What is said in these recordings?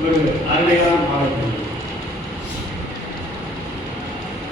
ஒரு அருமையான மாலை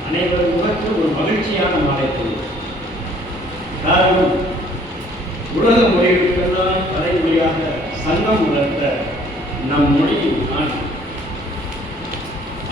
அனைவரும் முகத்தில் ஒரு மகிழ்ச்சியான மாலை காரணம் உலக மொழிகளுக்கெல்லாம் தலைமொழியாக சங்கம் உணர்த்த நம் மொழியின் நான்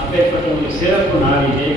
அப்பேற்பட்ட ஒரு சிறப்பு நாளிலே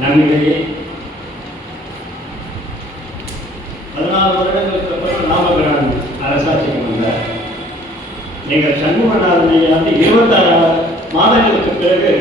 நம்மிடையே பதினாறு வருடங்களுக்கு அப்புறம் ராமபிரான் அரசாட்சி நீங்கள் சண்முகநாதன் ஐயா வந்து இருபத்தாறு மாதங்களுக்கு பிறகு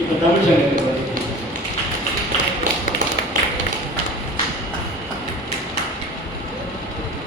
இப்போ தமிழ் சங்கத்துக்கு வருகிறீங்க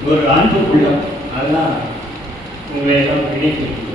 ஒரு அன்பு உள்ளம் அதெல்லாம் உங்களை எல்லாம் இணைத்திருக்கிறது.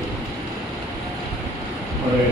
ஒரு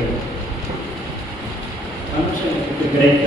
தமிழ் சங்கத்துக்கு கிடைத்த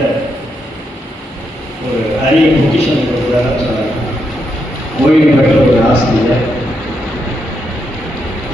ஒரு அரிய பொக்கிஷன் ஒரு சொல்லலாம். ஓய்வு பெற்ற ஒரு ஆசிரியர்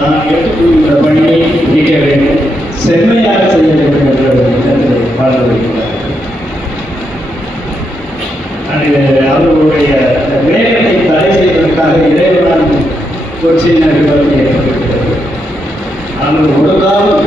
நான் எடுத்துக்கொள்கிற பணியை முடிக்க வேண்டும் செம்மையாக செய்ய வேண்டும் என்ற ஒரு எண்ணத்தை வாழ்ந்து வருகிறார் அவர்களுடைய வேகத்தை தடை செய்வதற்காக இறைவனால் ஒரு சின்ன விபத்து ஏற்பட்டிருக்கிறது அவர்கள் ஒரு காலம்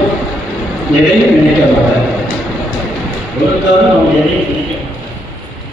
எதையும் நினைக்க மாட்டார். ஒரு காலம் அவர் எதையும் நினைக்க மாட்டார்.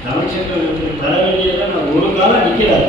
தமிழ்ச்சங்கத்துக்கு தர வேண்டியதை நான் ஒரு காலம் நிற்கிறார்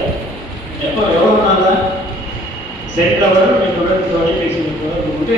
எப்போ சென்ற வருடம் என்னுடன் தொலைபேசியில் தொடர்பு கொண்டு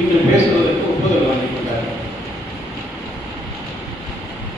இன்று பேசுவதற்கு ஒப்புதல் வாங்கி கொண்டார்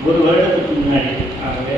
ஒரு வருடத்துக்கு முன்னாடி ஆகவே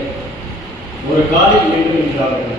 ஒரு காலில் நின்று நின்றார்கள்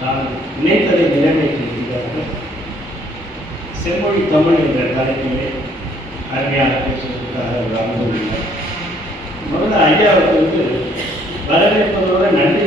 நான் நினைத்ததை நிறைவேற்றியிருக்கிறார்கள். செம்மொழி தமிழ் என்ற தலைப்பிலே அருமையான பேசுவதற்காக அனுபவம் அமர்ந்துள்ளார் முதல்ல ஐயாவுக்கு வந்து வரவேற்பதோட நன்றி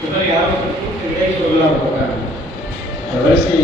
பிறகு யாரும் விடை சொல்லலாம் போகிறாங்க வரிசை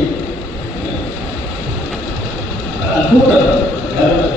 அஹ், கூட்டம்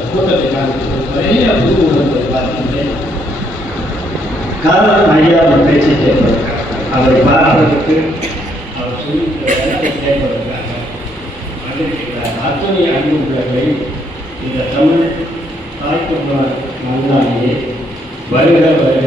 கூட்டத்தை காண்பித்து நிறைய புது கூட்டத்தை பார்க்கின்றேன். காரணம் ஐயாவின் பேச்சை கேட்பதற்காக அவரை பார்ப்பதற்கு அவர் சொல்லி கேட்பதற்காக வந்திருக்கிறார். அத்துணை அன்புள்ளவர்களை இந்த தமிழ் தாய்க்குமார் மன்னாலேயே வருக வருக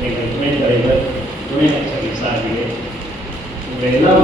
எங்கள் துணைத் தலைவர் துணை சார்பிலே உங்களை எல்லாம்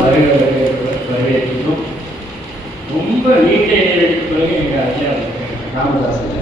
ரொம்ப நீண்ட இடைவெளிக்கு பிறகு எங்கள் ஐயா எல்லாம் வரும்போது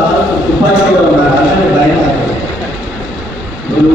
ஆளுக்கு துப்பாக்கியோட அண்ணன் பயமாக இருக்கு. ஒரு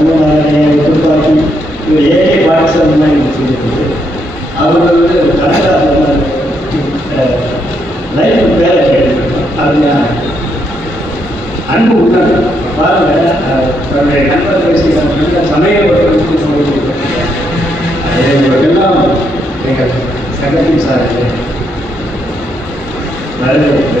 வரவேற்பு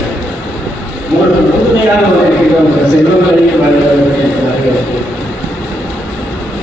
உங்களுக்கு முழுமையாக வந்திருக்கிற உங்கள் செல்வங்களையும் வரவேற்பு வரவேற்பு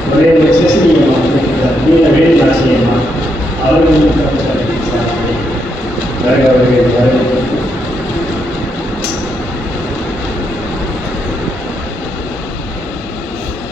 ஒரே சிசினியம்மா வந்திருக்கிறார் நீல வேலி ஆசிரியம்மா அவர்களும் சங்கத்தின் சார்பில் வருக வருக வரவேற்பு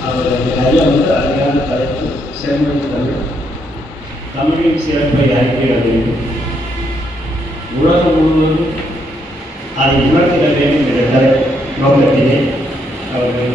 அவர் ஐயா வந்து அருமையான தலைப்பு செம்மொழி தமிழ் தமிழின் சிறப்பை அறிவிட வேண்டும் உலகம் முழுவதும் அதை உணர்த்திட வேண்டும் என்ற நோக்கத்திலே அவர்கள்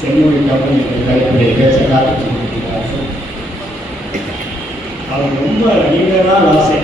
செம்மொழி தமிழ் என்ற தலைப்புடைய பேச காத்துக் கொண்டிருக்கிறார்கள் அவர் ரொம்ப நீண்ட நாள் ஆசை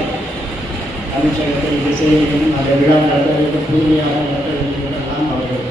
அமைச்சகத்தை இது செய்ய அதை விழா நடத்த வேண்டும் புதுமையாக நடத்த வேண்டும் என்றெல்லாம் அவர்கள்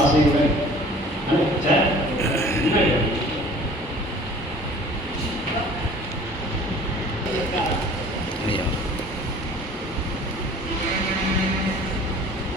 ஆசையுடன் அனுப்பிச்சார் முன்னாடி வாங்க.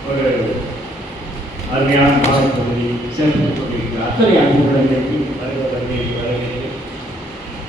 ஒரு அருமையான பாடல் பகுதி சென்று கொண்டிருக்கிற அத்தனை அன்புடனேக்கு வருவதற்கு வரவேற்று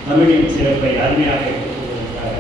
தமிழின் சிறப்பை அருமையாக எடுத்துக்கொள்வதற்காக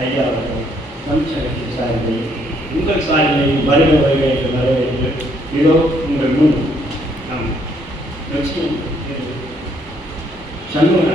ஐயா அவர்கள் தமிழ்ச்சங்கத்தின் சார்பில் உங்கள் சார்பில் வருக வருக என்று வரவேற்று இதோ உங்கள் முன் நம் லட்சியம் சண்முக